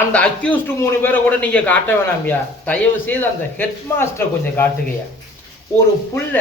அந்த அக்யூஸ்டு மூணு பேரை கூட நீங்கள் காட்ட வேணாம்யா தயவு செய்து அந்த ஹெட் மாஸ்டரை கொஞ்சம் காட்டுகையா ஒரு புள்ள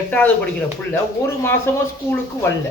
எட்டாவது படிக்கிற புள்ள ஒரு மாதமாக ஸ்கூலுக்கு வரல.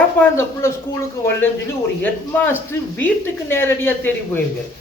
ஏப்பா இந்த புள்ள ஸ்கூலுக்கு வரலன்னு சொல்லி ஒரு ஹெட் மாஸ்டர் வீட்டுக்கு நேரடியாக தேடி போயிருக்காரு.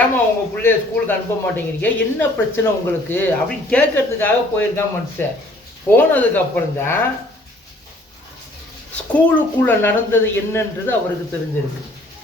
ஏமா உங்கள் பிள்ளைய ஸ்கூலுக்கு அனுப்ப மாட்டேங்கிறீங்க? என்ன பிரச்சனை உங்களுக்கு? அப்படின்னு கேட்கறதுக்காக போயிருக்கான் மனுஷன். போனதுக்கப்புறம் தான் ஸ்கூலுக்குள்ளே நடந்தது என்னன்றது அவருக்கு தெரிஞ்சிருக்கு.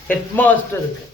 ஹெட் மாஸ்டருக்கு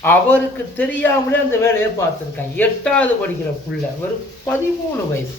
அவருக்கு தெரியாமலே அந்த வேலையை பார்த்துருக்காங்க. எட்டாவது படிக்கிற புள்ள வெறும் பதிமூணு வயசு.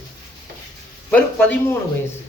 வெறும் பதிமூணு வயசு.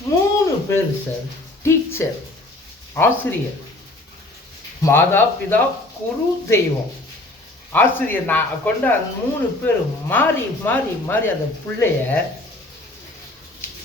மூணு பேர் சார் டீச்சர் ஆசிரியர். மாதா பிதா குரு தெய்வம். ஆசிரியர் நான் கொண்ட அந்த மூணு பேர் மாறி மாறி மாறி அந்த பிள்ளைய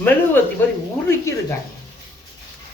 மெழுகுவத்தி மாதிரி உருக்கியிருக்காங்க.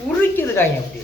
உருக்கியிருக்காங்க அப்படி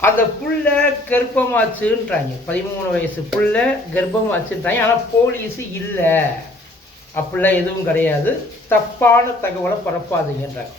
அந்த புள்ள கர்ப்பமாச்சுன்றாங்க. பதிமூணு வயசு புள்ள கர்ப்பமாச்சுன்றாங்க. ஆனால் போலீஸ் இல்லை. அப்படிலாம் எதுவும் கிடையாது. தப்பான தகவலை பரப்பாதுங்கன்றாங்க.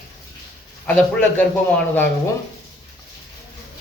அந்த புள்ள கர்ப்பமானதாகவும்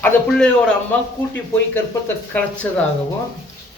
அந்த பிள்ளையோட அம்மா கூட்டி போய் கர்ப்பத்தை கலைச்சதாகவும்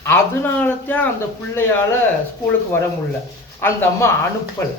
அதனால தான் அந்த பிள்ளையால் ஸ்கூலுக்கு வர முடியல. அந்த அம்மா அனுப்பலை.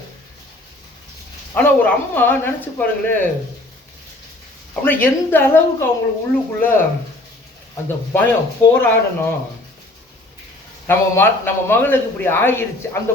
ஆனால் ஒரு அம்மா நினச்சி பாருங்களேன் அப்படின்னா எந்த அளவுக்கு அவங்களுக்கு உள்ளுக்குள்ள அந்த பயம் போராடணும். நம்ம ம நம்ம மகளுக்கு இப்படி ஆகிருச்சு அந்த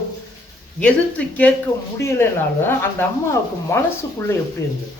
எதிர்த்து கேட்க முடியலைனாலும் அந்த அம்மாவுக்கு மனசுக்குள்ளே எப்படி இருந்தது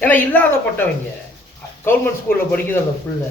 ஏன்னா இல்லாதப்பட்டவங்க கவர்மெண்ட் ஸ்கூலில் படிக்கிறது அந்த பிள்ளை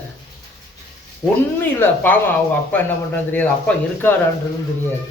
ஒன்றும் இல்லை. பாவம் அவங்க அப்பா என்ன பண்ணுறான்னு தெரியாது. அப்பா இருக்காரான்றதும் தெரியாது.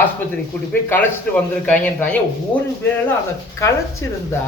ஆஸ்பத்திரி கூட்டி போய் களைச்சிட்டு வந்திருக்காங்கன்றாங்க. ஒருவேளை அந்த களைச்சிருந்தா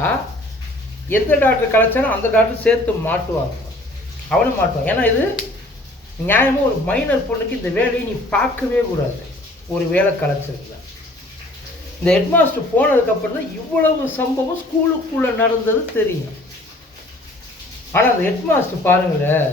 எந்த டாக்டர் கலைச்சாலும் அந்த டாக்டர் சேர்த்து மாட்டுவாங்க அவனும் மாட்டுவான் ஏன்னா இது நியாயமாக ஒரு மைனர் பொண்ணுக்கு இந்த வேலையை நீ பார்க்கவே கூடாது. ஒரு வேலை கலைச்சிருந்தா இந்த ஹெட்மாஸ்டர் போனதுக்கப்புறம் தான் இவ்வளவு சம்பவம் ஸ்கூலுக்குள்ளே நடந்தது தெரியும். ஆனால் அந்த ஹெட்மாஸ்டர் பாருங்களேன்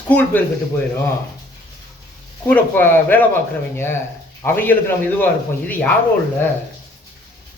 ஸ்கூல் பேர் கட்டு போயிடும் கூட ப வேலை பார்க்குறவங்க அவங்களுக்கு நம்ம இதுவாக இருப்போம். இது யாரும் இல்லை.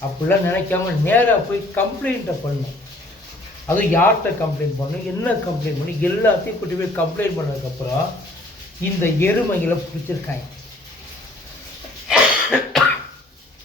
அப்படிலாம் நினைக்காம நேராக போய் கம்ப்ளைண்ட்டை பண்ணும் அதுவும் யார்கிட்ட கம்ப்ளைண்ட் பண்ணும் என்ன கம்ப்ளைண்ட் பண்ணி எல்லாத்தையும் கூட்டி போய் கம்ப்ளைண்ட் பண்ணதுக்கப்புறம் இந்த எருமைகளை பிடிச்சிருக்காங்க.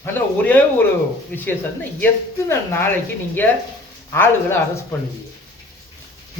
ஆனால் ஒரே ஒரு விஷயம் எத்தனை நாளைக்கு நீங்கள் ஆளுகளை அரெஸ்ட் பண்ணுவீங்க?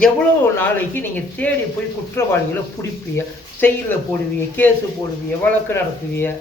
எவ்வளோ நாளைக்கு நீங்கள் தேடி போய் குற்றவாளிகளை பிடிப்பீங்க? செயலில் போடுவீங்க கேஸு போடுவீங்க வழக்கு நடத்துவீங்க?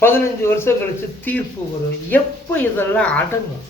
பதினஞ்சு வருஷம் கழித்து தீர்ப்பு வரும். எப்போ இதெல்லாம் அடங்கும்?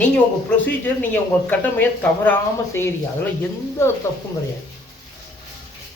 நீங்கள் உங்கள் ப்ரொசீஜர் நீங்கள் உங்கள் கடமையை தவறாமல் செய்கிறீங்க அதெல்லாம் எந்த தப்பும் கிடையாது.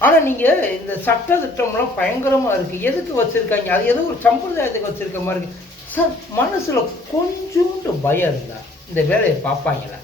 ஆனால் நீங்கள் இந்த சட்ட திட்டம்லாம் பயங்கரமாக இருக்குது எதுக்கு வச்சுருக்காங்க? அது ஏதோ ஒரு சம்பிரதாயத்துக்கு வச்சுருக்க மாதிரி இருக்குது சார் மனசில் கொஞ்சோண்டு பயம் இருந்தால் இந்த வேலையை பார்ப்பாங்களா?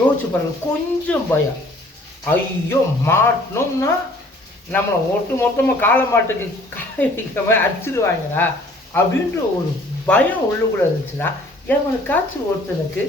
யோசிச்சு பாருங்கள் கொஞ்சம் பயம். ஐயோ மாட்டணும்னா நம்மளை ஒட்டு மொத்தமாக காளை மாட்டுக்கு காய வைக்காம அடிச்சிடுவாங்களா அப்படின்ற ஒரு பயம் உள்ளுக்குள்ளே இருந்துச்சுன்னா எவனுக்காச்சும் ஒருத்தனுக்கு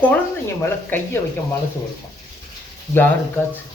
குழந்தைங்க மேலே கையை வைக்க மனசு வருமா? யாருக்காச்சும்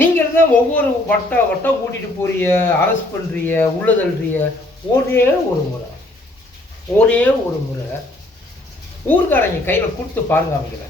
நீங்கள் தான் ஒவ்வொரு வட்டா வட்டம் கூட்டிகிட்டு போறிய அரெஸ்ட் பண்ணுறிய உள்ள தள்ளுறிய ஒரே ஒரு முறை ஒரே ஒரு முறை ஊர்காரங்க கையில் கொடுத்து பாருங்க அவங்கள.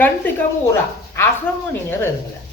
கண்டுக்காமல் ஒரு அரை மணி நேரம் இருங்களேன்.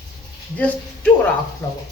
ஜஸ்ட் ஒரு ஆஃப் அன் அவர்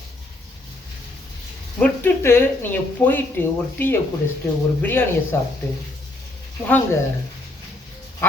விட்டுட்டு நீங்கள் போயிட்டு ஒரு டீயை குடிச்சிட்டு ஒரு பிரியாணியை சாப்பிட்டு வாங்க.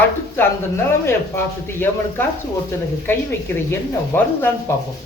அடுத்து அந்த நிலைமையை பார்த்துட்டு எவனுக்காச்சும் ஒருத்தனுக்கு கை வைக்கிற எண்ணம் வருதான்னு பார்ப்போம்.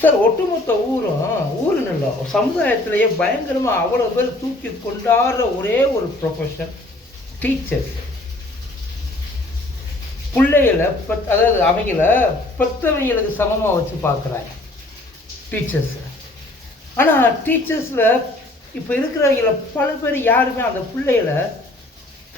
சார் ஒட்டுமொத்த ஊரும் ஊருன்னு இல்லை சமுதாயத்திலேயே பயங்கரமாக அவ்வளோ பேர் தூக்கி கொண்டாடுற ஒரே ஒரு ப்ரொஃபஷன் டீச்சர்ஸ் பிள்ளைகளை பத் அதாவது அவங்கள பெற்றவங்களுக்கு சமமாக வச்சு பார்க்குறாங்க. டீச்சர்ஸ் ஆனால் டீச்சர்ஸில் இப்போ இருக்கிறவங்கள பல பேர் யாருமே அந்த பிள்ளைகளை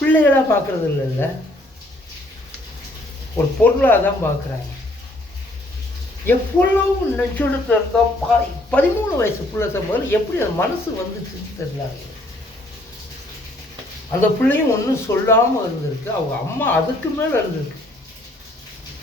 பிள்ளைகளாக பார்க்குறது இல்லைல்ல ஒரு பொருளாக தான் பார்க்குறாங்க. எவ்வளவு நெஞ்செடுத்து இருந்தால் பா பதிமூணு வயசு பிள்ளை சம்பவம் எப்படி அது மனசு வந்துச்சுன்னு தெரியல அந்த பிள்ளையும் ஒன்றும் சொல்லாமல் இருந்திருக்கு. அவங்க அம்மா அதுக்கு மேலே இருந்திருக்கு.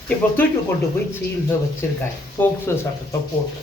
இப்போ தூக்கி கொண்டு போய் சீல்ல வச்சிருக்காங்க. போக்சோ சட்டத்தை போட்டு.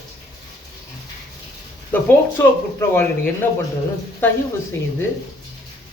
இந்த போக்சோ குற்றவாளிகள் என்ன பண்ணுறது தயவு செய்து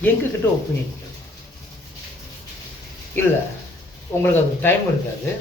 எங்ககிட்ட ஒப்பீனியன் கொடுங்க. இல்லை உங்களுக்கு அது டைம் இருக்காது.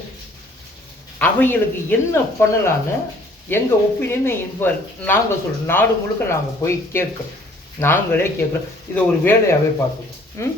அவங்களுக்கு என்ன பண்ணலான்னு எங்கள் ஒப்பீனியனை இப்போ நாங்கள் சொல்கிறோம் நாடு முழுக்க நாங்கள் போய் கேட்குறோம். நாங்களே கேட்குறோம். இதை ஒரு வேலையாகவே பார்த்துக்கோம் ம்?